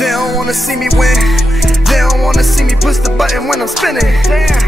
They don't wanna see me win. They don't wanna see me push the button when I'm spinning.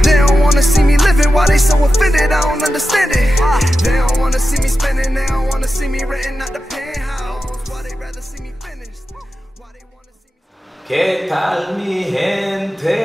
They don't wanna see me living why they so offended. I don't understand it. They don't wanna see me spending. They don't wanna see me renting out the penthouse. Why they rather see me finished? Why they wanna see me. ¿Qué tal mi gente?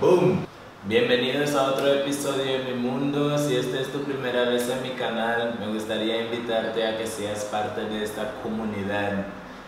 ¡Boom! Bienvenidos a otro episodio de Mi Mundo. Si esta es tu primera vez en mi canal, me gustaría invitarte a que seas parte de esta comunidad.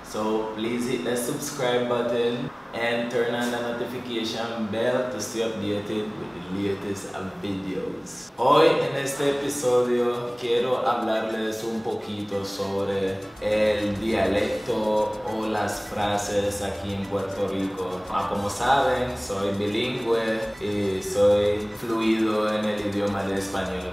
So please hit the subscribe button and turn on the notification bell to stay updated with the latest videos. Hoy en este episodio quiero hablarles un poquito sobre el dialecto o las frases aquí en Puerto Rico. Ah, como saben, soy bilingüe y soy fluido en el idioma de español,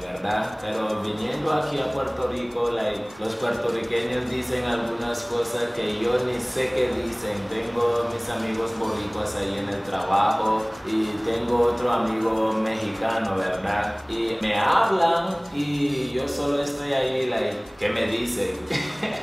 ¿verdad? Pero viniendo aquí a Puerto Rico, like, los puertorriqueños dicen algunas cosas que yo ni sé qué dicen. Tengo mis amigos boricuas ahí en el trabajo y tengo otro amigo mexicano, ¿verdad? Y me hablan y yo solo estoy ahí, like, ¿qué me dicen?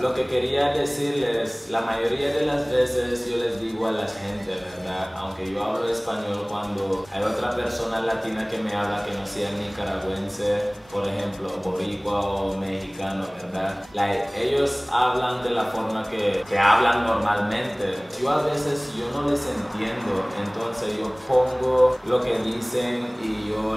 Lo que quería decirles, la mayoría de las veces yo les digo a la gente, ¿verdad? Aunque yo hablo español cuando hay otra persona latina que me habla que no sea nicaragüense, por ejemplo, boricua o mexicano, ¿verdad? Like, ellos hablan de la forma que, que hablan normalmente. Yo a veces yo no les entiendo, entonces yo pongo lo que dicen y yo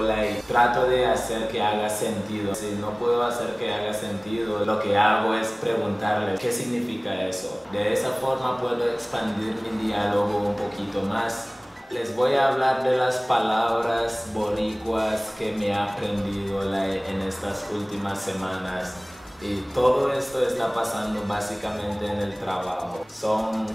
like, trato de hacer que haga sentido. Si no puedo hacer que haga sentido, lo que hago es preguntar qué significa eso. De esa forma puedo expandir mi diálogo un poquito más. Les voy a hablar de las palabras boricuas que me he aprendido en estas últimas semanas. Y todo esto está pasando básicamente en el trabajo. Son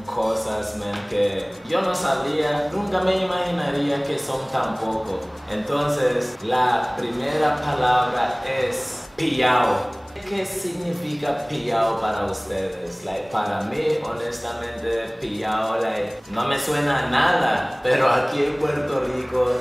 cosas que yo no sabía, nunca me imaginaría que son tan poco. Entonces, la primera palabra es pillao. ¿Qué significa pillado para ustedes? Like, para mí, honestamente, pillado like, no me suena a nada, pero aquí en Puerto Rico,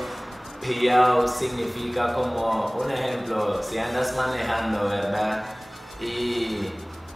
pillado significa como, un ejemplo, si andas manejando, ¿verdad? Y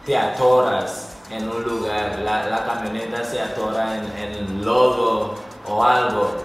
te atoras en un lugar, la, camioneta se atora en, en, lodo o algo,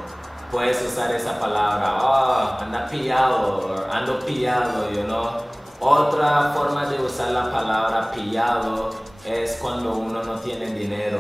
puedes usar esa palabra, oh, anda pillado, o ando pillado, you know? Otra forma de usar la palabra pillado es cuando uno no tiene dinero.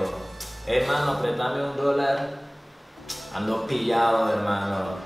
Hermano, préstame un dólar. Ando pillado, hermano.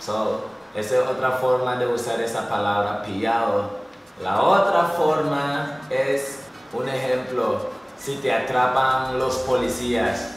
So, esa es otra forma de usar esa palabra pillado. La otra forma es, un ejemplo, si te atrapan los policías.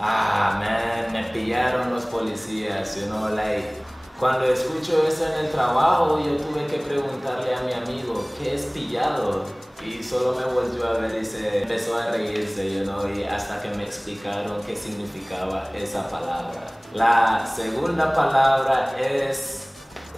Ah, man, me pillaron los policías, you know, like, cuando escucho eso en el trabajo, yo tuve que preguntarle a mi amigo, ¿qué es pillado? Y solo me volvió a ver y se empezó a reírse, you know, y hasta que me explicaron qué significaba esa palabra. La segunda palabra es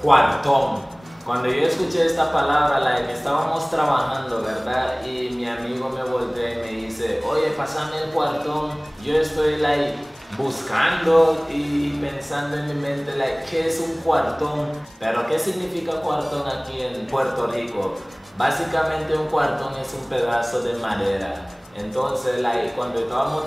cuartón. Cuando yo escuché esta palabra, la que estábamos trabajando, ¿verdad? Y mi amigo me volteó y me dice, oye, pásame el cuartón. Yo estoy like buscando y pensando en mi mente, like, ¿qué es un cuartón? Pero ¿qué significa cuartón aquí en Puerto Rico? Básicamente un cuartón es un pedazo de madera. Entonces, like, cuando estábamos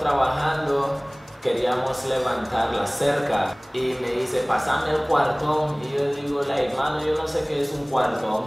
trabajando, queríamos levantar la cerca y me dice, pasame el cuartón. Y yo digo, like, mano, yo no sé qué es un cuartón.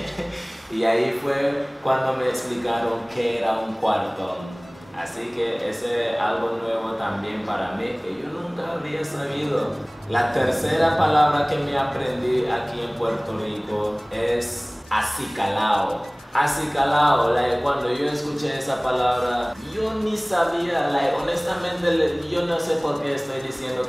y ahí fue cuando me explicaron qué era un cuartón. Así que ese es algo nuevo también para mí que yo nunca había sabido. La tercera palabra que me aprendí aquí en Puerto Rico es acicalao. Acicalao, like, cuando yo escuché esa palabra, yo ni sabía, like, honestamente yo no sé por qué estoy diciendo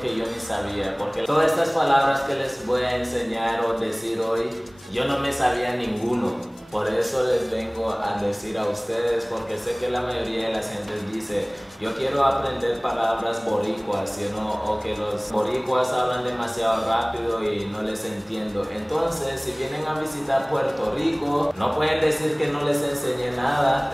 que yo ni sabía, porque todas estas palabras que les voy a enseñar o decir hoy, yo no me sabía ninguno. Por eso les vengo a decir a ustedes, porque sé que la mayoría de la gente dice, yo quiero aprender palabras boricuas, o que los boricuas hablan demasiado rápido y no les entiendo. Entonces, si vienen a visitar Puerto Rico, no pueden decir que no les enseñé nada,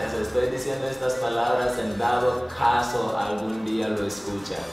les estoy diciendo estas palabras en dado caso algún día lo escuchan.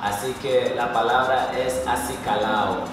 Así que la palabra es acicalao.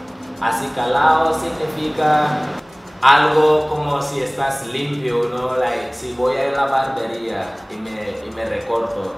Acicalao significa algo como si estás limpio, ¿no? Like, si voy a la barbería y me, y me recorto,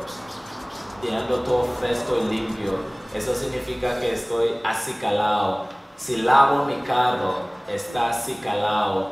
y todo fresco y limpio, eso significa que estoy acicalado. Si lavo mi carro, está acicalado.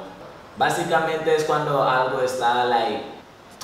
Básicamente es cuando algo está, like,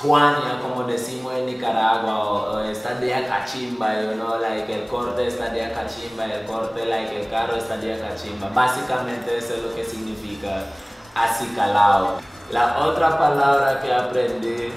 tuania, como decimos en Nicaragua, o, está de cachimba, you know, like, el corte está de cachimba, el corte, like, el carro está de cachimba. Básicamente eso es lo que significa acicalado. La otra palabra que aprendí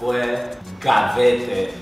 fue gavete.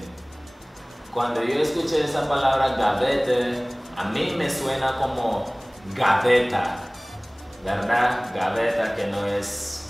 Cuando yo escuché esa palabra gavete, a mí me suena como gaveta, ¿verdad? Gaveta que no es,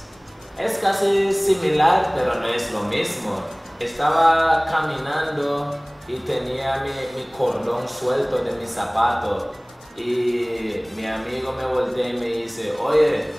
es casi similar, pero no es lo mismo. Estaba caminando y tenía mi, cordón suelto de mi zapato y mi amigo me voltea y me dice, oye,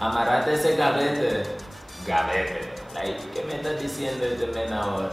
amarrate ese gavete. Gavete. Like, ¿Qué me estás diciendo este men ahora?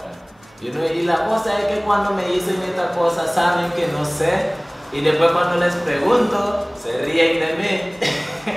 You know, y la cosa es que cuando me dicen esta cosa saben que no sé. Y después cuando les pregunto, se ríen de mí.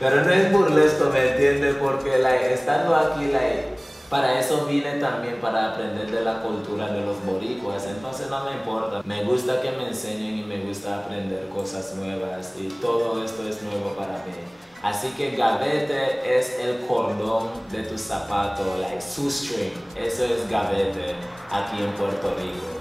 Pero no es burlesco, ¿me entiendes? Porque like, estando aquí, like, para eso vine también, para aprender de la cultura de los boricuas. Entonces no me importa. Me gusta que me enseñen y me gusta aprender cosas nuevas. Y todo esto es nuevo para mí. Así que gavete es el cordón de tu zapato, like shoestring. Eso es gavete aquí en Puerto Rico.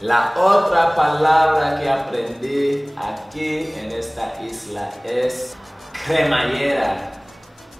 La otra palabra que aprendí aquí en esta isla es cremallera.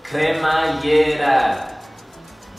Cremallera.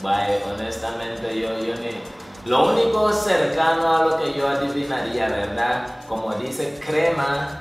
Vaya, honestamente yo, yo ni... Lo único cercano a lo que yo adivinaría, ¿verdad? Como dice crema,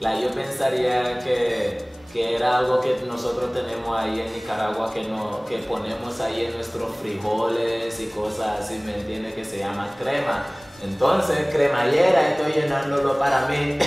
la, yo pensaría que que era algo que nosotros tenemos ahí en Nicaragua que, no, que ponemos ahí en nuestros frijoles y cosas así, ¿me entiendes? Que se llama crema. Entonces, cremallera, estoy llenándolo para mí.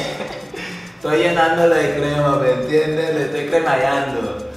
estoy llenándolo de crema, ¿me entiendes? Le estoy cremallando.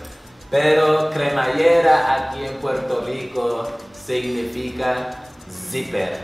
Pero cremallera aquí en Puerto Rico significa zipper.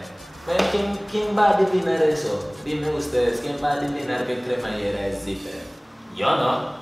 ¿Quién, ¿Quién va a adivinar eso? Dime ustedes, ¿quién va a adivinar que cremallera es zipper? Yo no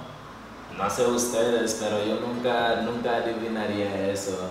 no sé ustedes, pero yo nunca, nunca adivinaría eso.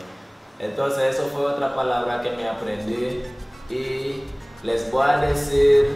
Entonces eso fue otra palabra que me aprendí y les voy a decir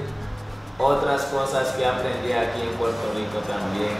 otras cosas que aprendí aquí en Puerto Rico también.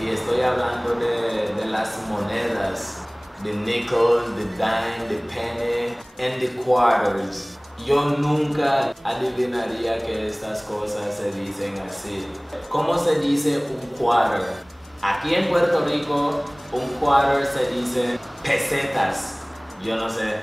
Y estoy hablando de, de las monedas, the nickel, the dime, the penny, and the quarters. Yo nunca adivinaría que estas cosas se dicen así. ¿Cómo se dice un quarter? Aquí en Puerto Rico, un quarter se dice pesetas. Yo no sé,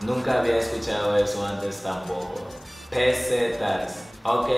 nunca había escuchado eso antes tampoco. Pesetas. Ok,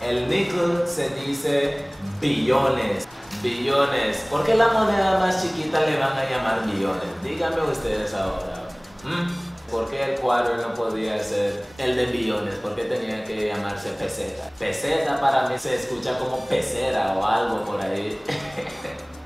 el nickel se dice billones. Billones. ¿Por qué la moneda más chiquita le van a llamar billones? Díganme ustedes ahora. ¿Mm? ¿Por qué el cuadro no podía ser el de billones? ¿Por qué tenía que llamarse peseta? Peseta para mí se escucha como pecera o algo por ahí.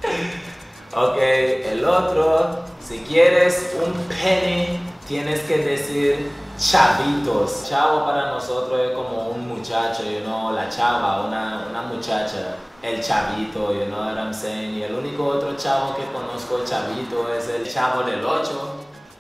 ok, el otro, si quieres un penny, tienes que decir chavitos. Chavo para nosotros es como un muchacho, you know, la chava, una, una muchacha. El chavito, you know what I'm saying. Y el único otro chavo que conozco chavito es el chavo del 8.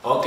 Ok,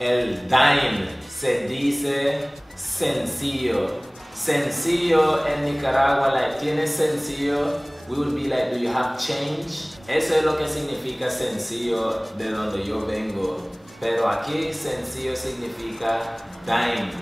el dime se dice sencillo. Sencillo en Nicaragua, like, ¿tienes sencillo? We would be like, do you have change? Eso es lo que significa sencillo de donde yo vengo. Pero aquí sencillo significa dime,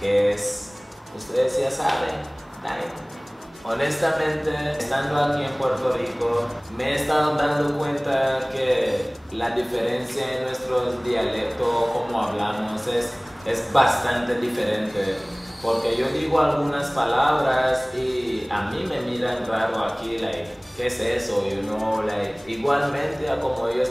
que es, ustedes ya saben, dime. Honestamente, estando aquí en Puerto Rico, me he estado dando cuenta que la diferencia en nuestro dialecto, como hablamos, es, es bastante diferente. Porque yo digo algunas palabras y a mí me miran raro aquí, like, ¿qué es eso? You know, igualmente a como ellos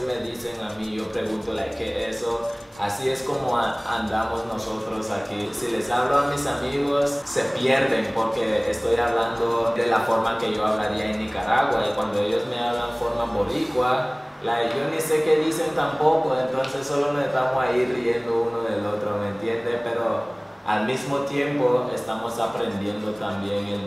me dicen a mí, yo pregunto, ¿qué es eso? Así es como andamos nosotros aquí. Si les hablo a mis amigos, se pierden porque estoy hablando de la forma que yo hablaría en Nicaragua y cuando ellos me hablan forma boricua, yo ni sé qué dicen tampoco, entonces solo nos estamos ahí riendo uno del otro, ¿me entiendes? Pero al mismo tiempo estamos aprendiendo también el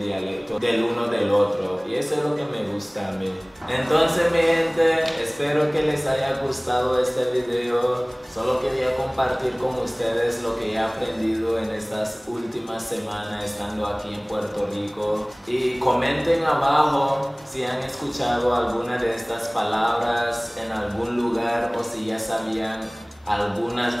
dialecto del uno del otro y eso es lo que me gusta a mí. Entonces mi gente, espero que les haya gustado este video. Solo quería compartir con ustedes lo que he aprendido en estas últimas semanas estando aquí en Puerto Rico. Y comenten abajo si han escuchado alguna de estas palabras en algún lugar o si ya sabían algunas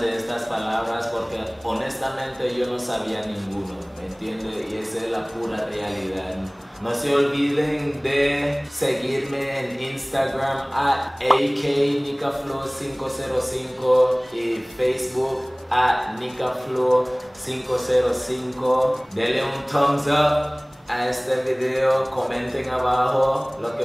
de estas palabras porque honestamente yo no sabía ninguno, ¿me entiende? Y esa es la pura realidad. No se olviden de seguirme en Instagram at aknicaflow505 y Facebook at nicaflow505. Denle un thumbs up a este video, comenten abajo lo que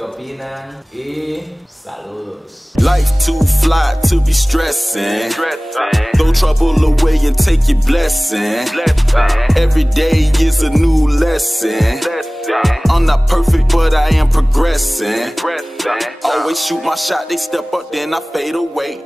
opinan y saludos. Life too fly to be stressing. Throw trouble away and take your blessing. Every day is a new lesson. I'm not perfect, but I am progressing. Always shoot my shot, they step up, then I fade away.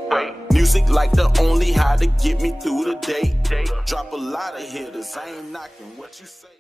Music like the only how to get me through the day. Drop a lot of hitters, I ain't knocking what you say.